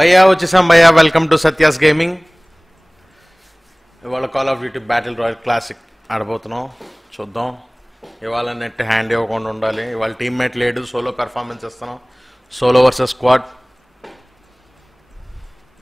భయ్యా వచ్చేసాం భయ్యా. వెల్కమ్ టు సత్యాస్ గేమింగ్ ఇవాళ call of duty battle royale classic ఆడబోతున్నాం. చూద్దాం. ఇవాళ నెట్ హ్యాండ్ ఇవ్వకుండా ఉండాలి. ఇవాళ టీమ్మేట్ లేడు. సోలో పెర్ఫార్మెన్స్ ఇస్తున్నాం. సోలో వర్సెస్ స్క్వాడ్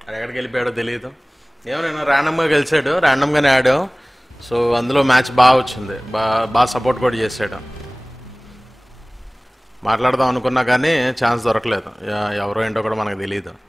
అది ఎక్కడికి వెళ్ళిపోయాడో తెలియదు ఏమైనా ర్యాండమ్గా గెలిచాడు. ర్యాండమ్గానే ఆడాం సో అందులో మ్యాచ్ బాగా వచ్చింది. బాగా బాగా సపోర్ట్ కూడా చేసాడు. మాట్లాడదాం అనుకున్నా కానీ ఛాన్స్ దొరకలేదు. ఎవరో ఏంటో కూడా మనకు తెలియదు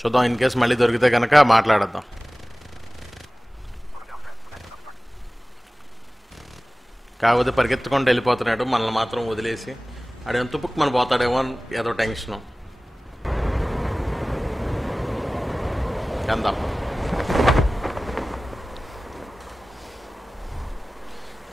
చూద్దాం ఇన్ కేస్ మళ్ళీ దొరికితే కనుక మాట్లాడద్దాం. కాకపోతే పరిగెత్తుకుంటూ వెళ్ళిపోతున్నాడు మనల్ని మాత్రం వదిలేసి. ఆడేమో తుప్పుకు మనం పోతాడేమో అని ఏదో టెన్షను కందాం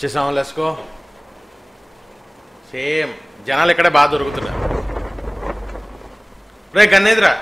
చేసాం లెస్కో? సేమ్. జనాలు ఇక్కడే బాగా దొరుకుతున్నారు. రే గన్నేదిరా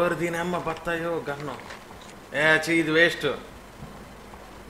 ఓరు దీని అమ్మ బత్తాయో గన్ను ఏ చీ ఇది వేస్ట్.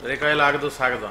రేకాయలు ఆగదు సాగదు.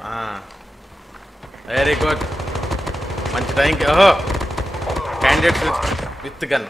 వెరీ గుడ్ మంచి టైంకి ఓహో. Candidates with gun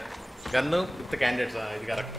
gun with candidates ఇది కరెక్ట్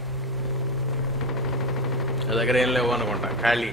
నా దగ్గర ఏం లేవు అనుకుంటా. ఖాళీ.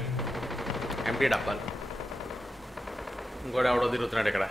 ఎంపీ డబ్బాలు. ఇంకోటి ఎవడో తిరుగుతున్నాడు ఇక్కడ.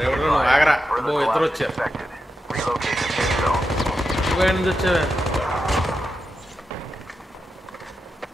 రేవడు నువ్వు? ఆగరా. ఇద్దరు వచ్చారు. నువ్వు ఎక్కడి నుంచి వచ్చావే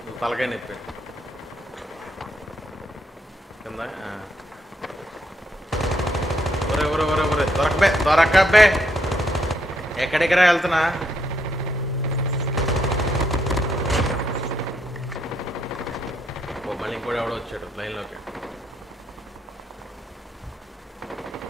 నువ్వు తలకాయ నొప్పి. కింద ఒరే ఒరే ఒరే ఒరే దొరకబే దొరకబే. ఎక్కడెక్కడ వెళ్తున్నా? ఓ మళ్ళీ ఇంకోటి ఎవడో వచ్చాడు లైన్లోకి.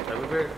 చదివిపోయాడు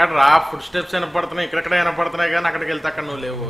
ఎక్కడ రా ఫుడ్ స్టెప్స్ వినపడుతున్నాయి ఇక్కడెక్కడ వినపడుతున్నాయి కానీ అక్కడికి వెళ్తే అక్కడ నువ్వు లేవు.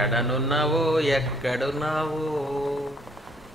ఎడనున్నావు ఎక్కడున్నావు?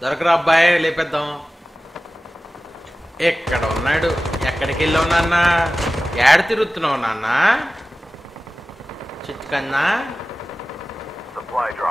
దొరకరా అబ్బాయి లేపేద్దాం. ఎక్కడ ఉన్నాడు? ఎక్కడికి వెళ్ళావు నాన్న? ఏడ తిరుగుతున్నావు నాన్న.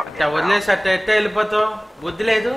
అట్ట వదిలేసి అట్ట ఎట్ట వెళ్ళిపోతావు? బుద్ధి లేదు?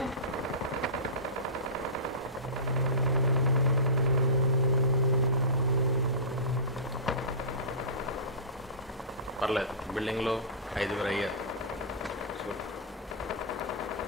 ఐదుగురు అయ్యారు.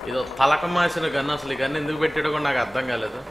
ఇదో తలక మాసిన గన్ను అసలు ఈ గన్ను ఎందుకు పెట్టాడో కూడా నాకు అర్థం కాలేదు.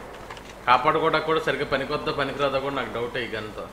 కాపాడుకోవడానికి కూడా సరిగ్గా పనికొద్దా పనికిరాదా కూడా నాకు డౌట్ ఈ గన్తో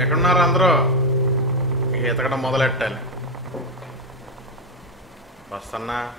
ఎక్కడున్నారు అందరూ? ఈతకడం మొదలెట్టాలి. వస్తున్నా.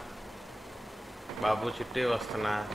బాబు చిట్టి వస్తున్నా.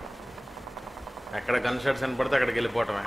ఎక్కడ గన్ షాట్స్ వినపడితే అక్కడికి వెళ్ళిపోవటమే.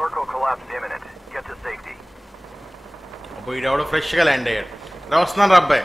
అప్పుడు ఈడెవడో ఫ్రెష్గా ల్యాండ్ అయ్యాడు. రా వస్తున్నాను రా అబ్బాయి.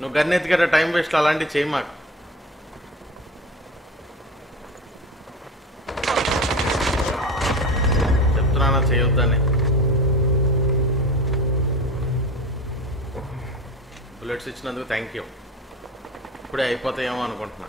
నువ్వు గన్ ఎత్తికట టైం వేస్ట్ అలాంటివి చేయి మాకు. చెప్తున్నానా చేయొద్దని. బుల్లెట్స్ ఇచ్చినందుకు థ్యాంక్ యూ ఇప్పుడే అయిపోతాయేమో అనుకుంటున్నా.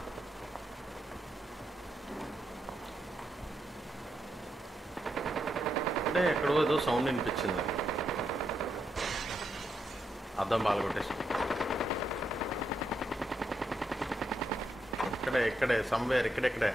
అంటే ఎక్కడో ఏదో సౌండ్ వినిపించింది. అద్దం బాగా ఇక్కడే ఇక్కడే సమ్వేర్ ఇక్కడెక్కడే.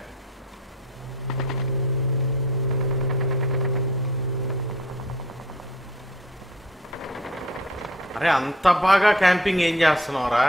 అరే అంత బాగా క్యాంపింగ్ ఏం చేస్తున్నావురా?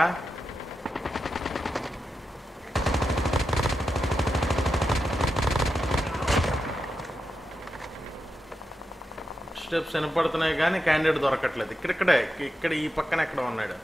స్టెప్స్ వినపడుతున్నాయి కానీ క్యాండిడేట్ దొరకట్లేదు. ఇక్కడిక్కడే ఇక్కడ ఈ పక్కన ఎక్కడ ఉన్నాడు?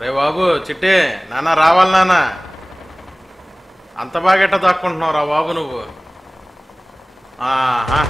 రే బాబు చిట్టే నాన్న రావాలి నాన్న. అంత బాగా ఎట్ట దాక్కుంటున్నావు రా బాబు నువ్వు? ఆహా.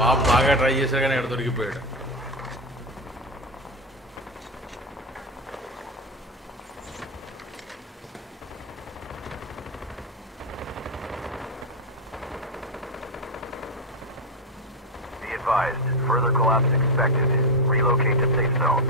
బాబు బాగా ట్రై చేశాడు కానీ ఇక్కడ దొరికిపోయాడు? Advised. Further collapse expected. Relocate to safe zone.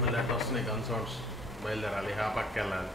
మళ్ళీ వస్తున్నాయి గన్ సౌండ్స్ బయలుదేరాలి ఆ పక్క వెళ్ళాలి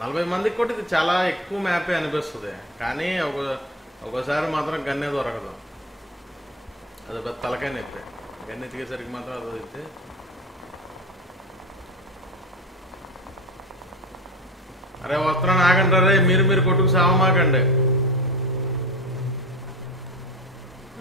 నలభై మందికి కూడా ఇది చాలా ఎక్కువ మ్యాపే అనిపిస్తుంది కానీ ఒక ఒకసారి మాత్రం గన్నే దొరకదు అది పెద్ద తలకాయ నొప్పి గన్ను ఎతికేసరికి మాత్రం అది అయితే అరే వస్త్రం ఆగండి రే మీరు మీరు కొట్టుకు సావమాకండి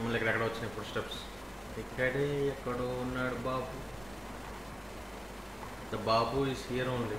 మళ్ళీ ఇక్కడ ఎక్కడ వచ్చినాయి ఫుడ్ స్టెప్స్ ఇక్కడే ఎక్కడో ఉన్నాడు బాబు. The babu is here only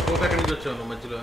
scope ఎక్కడి నుంచి వచ్చావు నువ్వు మధ్యలో?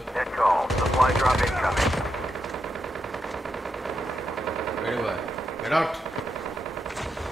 ఎడౌట్ call.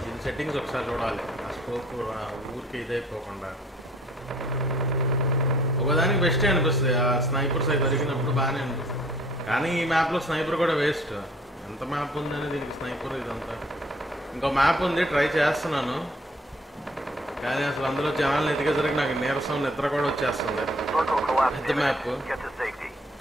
ఇది సెట్టింగ్స్ ఒకసారి చూడాలి. ఆ స్కోప్ ఊరికి ఇదైపోకుండా. ఒకదానికి బెస్టే అనిపిస్తుంది. ఆ స్నైపర్స్ అవి దొరికినప్పుడు బాగానే అనిపిస్తుంది. కానీ ఈ మ్యాప్లో స్నైపర్ కూడా వేస్ట్ ఎంత మ్యాప్ ఉందని దీనికి స్నైపర్ ఇదంతా. ఇంకో మ్యాప్ ఉంది ట్రై చేస్తున్నాను. కానీ అసలు అందులో జనాలను ఎదిగేసరికి నాకు నీరసం నిద్ర కూడా వచ్చేస్తుంది. పెద్ద మ్యాప్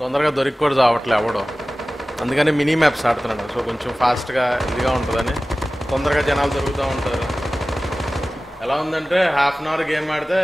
తొందరగా దొరికి కూడా చావట్లే అవడం అందుకని మినీ మ్యాప్స్ ఆడుతున్నాను. సో కొంచెం ఫాస్ట్గా ఇదిగా ఉంటుందని. తొందరగా జనాలు దొరుకుతూ ఉంటారు. ఎలా ఉందంటే హాఫ్ అన్ అవర్ గేమ్ ఆడితే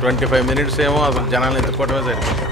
ట్వంటీ ఫైవ్ మినిట్స్ ఏమో అసలు జనాలు ఎత్తుకోవడమే సరిపోతుంది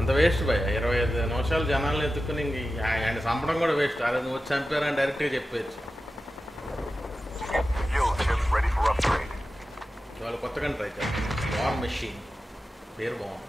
అంత వేస్ట్ భయ ఇరవై ఐదు నిమిషాలు జనాలను ఎత్తుకుని ఇంక ఆయన చంపడం కూడా వేస్ట్. అదే నువ్వు చంపారని డైరెక్ట్గా చెప్పేయచ్చు. వాళ్ళు కొత్తగా ట్రై చేస్తారు వార్ మెషిన్ పేరు బాగుంది.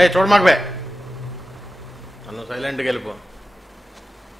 ఏ చూడమాక బాయ్ బే నన్ను సైలెంట్గా వెళ్ళిపో.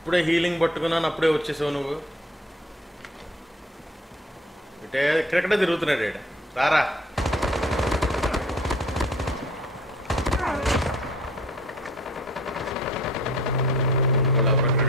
అప్పుడే హీలింగ్ పట్టుకున్నాను అప్పుడే వచ్చేసావు నువ్వు. ఇటే క్రికెట్ తిరుగుతున్నాడు ఈడ. రారా. పక్కనే ఎవరక్కడ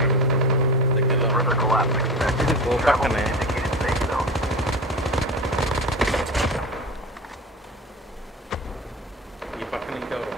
దగ్గరలో Further collapse expected. ఇది ఓ Travel to పక్కనే indicated safe zone. ఈ పక్కన ఇంకెవరు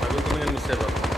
తగులుతుంది కానీ మిస్ అయిపోతుంది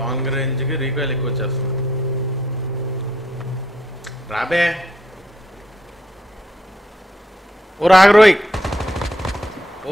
లాంగ్ రేంజ్కి రీకాయిల్ ఎక్కువ వచ్చేస్తుంది రాబే ఓ రాగరోయ్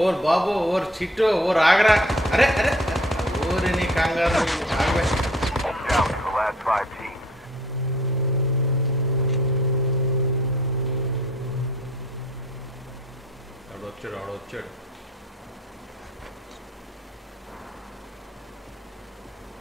ఓర్ బాబు ఓర్ చిట్టు ఓ రాగరా అరే అరే ఓరి నీ కంగారు ఆగబే Down to the last five teams. వాడు వచ్చాడు వాడు వచ్చాడు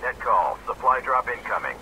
Net call. Supply drop incoming.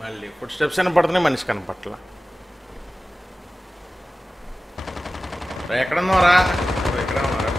మళ్ళీ ఫుడ్ స్టెప్స్ కనపడుతున్నాయి మనిషి కనపట్ల రా, ఎక్కడున్నారా ఎక్కడ ఉన్నారా?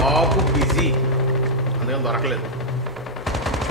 బాబు బిజీ. అందుకని దొరకలేదు.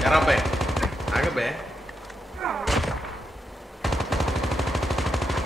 ఎరా అబ్బాయి ఆగబే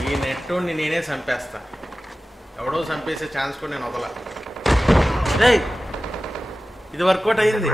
ఈ నెట్టోడిని నేనే చంపేస్తా. ఎవడో చంపేసే ఛాన్స్ కూడా నేను వదల. ఇది వర్కౌట్ అయింది.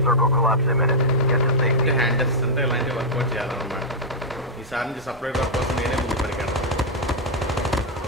Circle collapse imminent. Get to safety. అంటే హ్యాండిల్స్ అంటే ఇలాంటివి వర్కౌట్ చేయాలన్నమాట ఈసారి నుంచి సప్లై వర్క్ కోసం నేనే ముందు పరిగెడతాను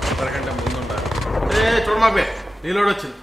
అందరికంటే ముందు ఉండాలి ఏ చూడమాపే రీలోడ్ వచ్చింది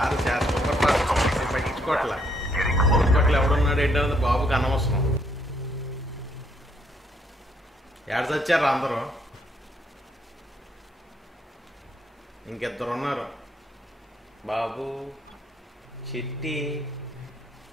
ఆరు శాతం సూపర్ ఫాస్ట్ పట్టించుకోవట్లే Getting close. ఎవడున్నాడు ఏంటన్నది బాబుకి అనవసరం ఏడ చచ్చారు అందరూ ఇంకిద్దరు ఉన్నారు బాబు చిట్టి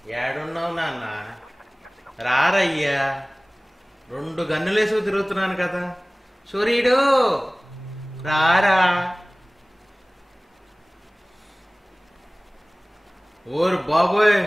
ఏడున్నావు నాన్న? రారయ్యా. రెండు గన్నులేసి తిరుగుతున్నాను కదా. సూర్యుడు రారా. ఓరు బాబోయ్.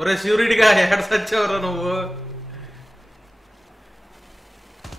ఒరే సూర్యుడిగా ఎక్కడ సచ్చావురా నువ్వు?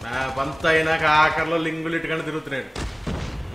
నా పంత అయినాక ఆఖరిలో లింగులు ఇటుకని తిరుగుతున్నాడు.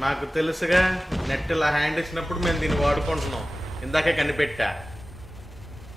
నాకు తెలుసుగా నెట్ ఇలా హ్యాండ్ ఇచ్చినప్పుడు మేము దీన్ని వాడుకుంటున్నాం. ఇందాకే కనిపెట్టా.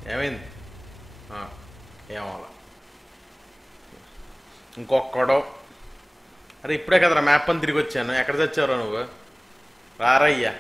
ఏమైంది? ఆ, ఇంకొక్కడో. అరే ఇప్పుడే కదరా మ్యాప్ అని తిరిగి వచ్చాను. ఎక్కడ తెచ్చావురా నువ్వు? రారయ్యా.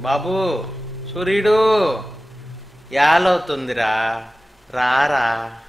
బాబు సూర్యుడు యాలవుతుందిరా. రారా.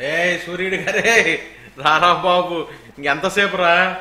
ఏ సూర్యుడు గారే రారా బాబు ఇంకెంతసేపు రా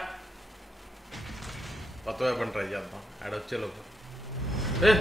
కొత్త వైపు ట్రై చేద్దాం ఆడొచ్చేలోపు. ఏ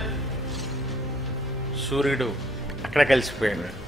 సూర్యుడు అక్కడ కలిసిపోయాడు.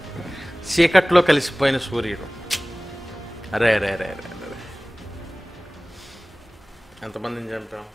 చీకట్లో కలిసిపోయిన సూర్యుడు. అరే అరే అరే అరే అరే ఎంతమందిని చంపాం?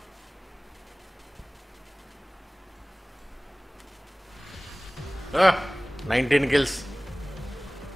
నైన్టీన్ కిల్స్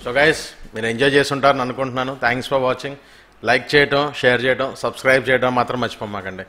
సో గైస్ మీరు ఎంజాయ్ చేస్తుంటారని అనుకుంటున్నాను. థ్యాంక్స్ ఫర్ వాచింగ్ లైక్ చేయటం షేర్ చేయటం సబ్స్క్రైబ్ చేయడం మాత్రం మర్చిపోమాకండి.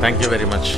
Thank you very much